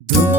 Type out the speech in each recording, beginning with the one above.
Boom.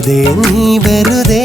പ്രിയതേ നീ വെറുതെ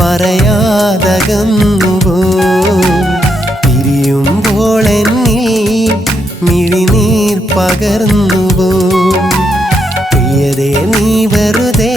പറയാതകന്നുവോ? പിരിയുമ്പോൾ എന്നിൽ മിഴിനീർ പകർന്നുവോ? പ്രിയതേ നീ വെറുതെ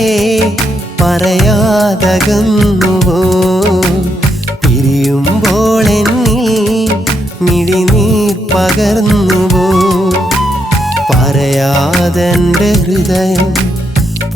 പറയാതകന്നുവോ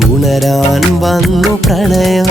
പുണരാൻ വന്നു പ്രണയം.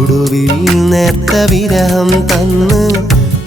ഒടുവിൽ നേർത്ത വിരഹം തന്ന്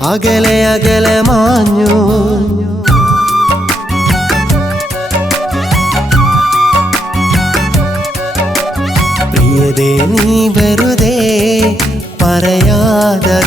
അകലെ അകലെ മാഞ്ഞു. പ്രിയതേ നീ വെറുതെ പറയാതകന്നുവോ?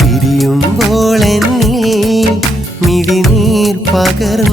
പിരിയുമ്പോൾ എന്നിൽ മിഴിനീർ പകർന്നുവോ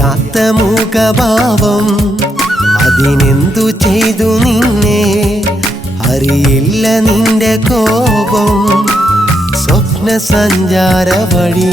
അറിയാത്ത മുഖഭാവം അതിനെന്തു ചെയ്തു നിന്നെ? അറിയില്ല നിന്റെ കോപം. സ്വപ്ന സഞ്ചാര വഴി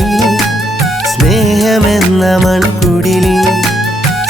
സ്നേഹമെന്ന മൺകുടിൽ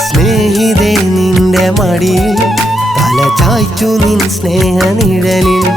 സ്നേഹിതേ നിന്റെ മടി തല ചായ്ച്ചു നിൻ സ്നേഹനിഴലിൽ.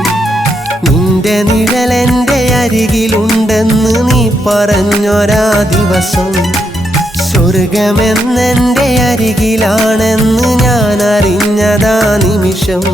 നിന്റെ നിഴലെന്റെ അരികിലുണ്ടെന്ന് നീ പറഞ്ഞൊരാ ദിവസം. സ്വർഗമെന്നെന്റെ അരികിലാണെന്ന് ഞാൻ അറിഞ്ഞതാ നിമിഷം.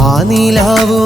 ആ നിലാവു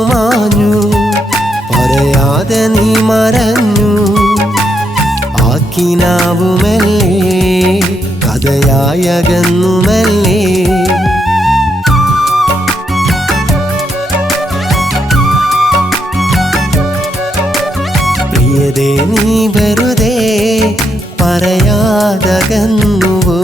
പറയാതകന്നുവോ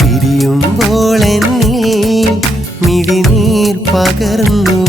പിരിയുമ്പോൾ എന്നിൽ മിഴിനീർ പകർന്നുവോ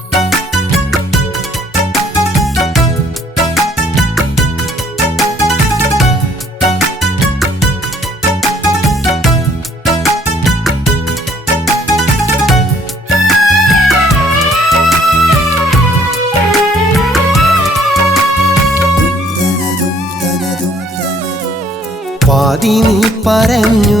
പാതി നീ പറഞ്ഞു.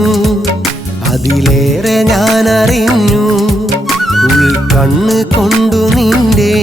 അതിലേറെ ഞാൻ അറിഞ്ഞു ഉൾക്കണ്ണ് കൊണ്ടു നിന്റെ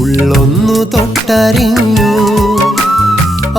ഉള്ളൊന്നു തൊട്ടറിഞ്ഞു.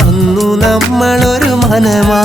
അന്നു നമ്മളൊരു മനമാ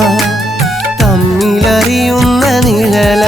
തമ്മിലറിയുന്ന നിഴല.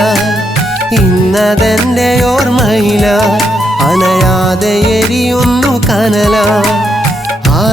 ഇന്നതെന്റെ ഓർമ്മയില അണയാതെ എരിയുന്നു കനലാ.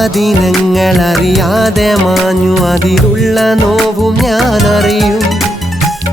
ദിനങ്ങൾ അറിയാതെ മാഞ്ഞു. അതിലുള്ള നോവും ഞാൻ അറിയും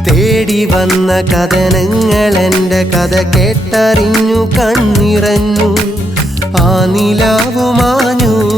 തേടി വന്ന കഥനങ്ങൾ എന്റെ കഥ കേട്ടറിഞ്ഞു കണ്ണിറഞ്ഞു. ആ നിലാവു മാഞ്ഞു.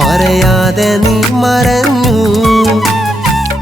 പറയാതെ നീ മറഞ്ഞു.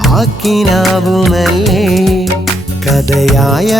ആക്കിനാവുമല്ലേ? കഥയായകന്നുമല്ലേ?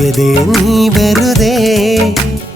പ്രിയതേ നീ വെറുതെ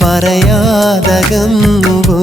പറയാതകന്നുവോ?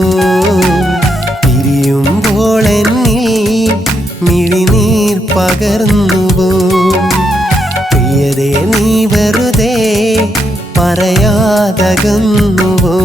തിരിയുമ്പോൾ എന്നിൽ മിഴിനീർ പകർന്നുവോ? പ്രിയതേ നീ വെറുതെ പറയാതകന്നുവോ?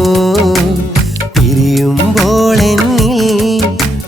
തിരിയുമ്പോൾ എന്നിൽ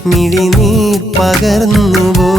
മിഴിനീർ പകർന്നുവോ?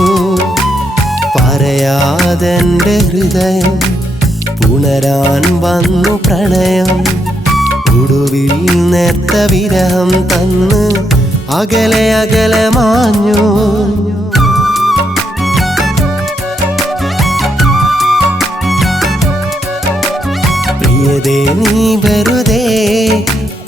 പറയാതെന്റെ ഹൃദയം പുണരാൻ വന്നു പ്രണയം. ഒടുവിൽ നേർത്ത വിരഹം തന്ന് അകലെ അകലെ മാഞ്ഞു. പ്രിയതേ നീ വെറുതെ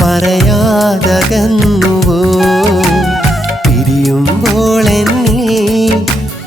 പറയാതകന്നുവോ? പിരിയുമ്പോൾ എന്നിൽ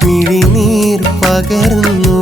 മിഴിനീർ പകർന്നു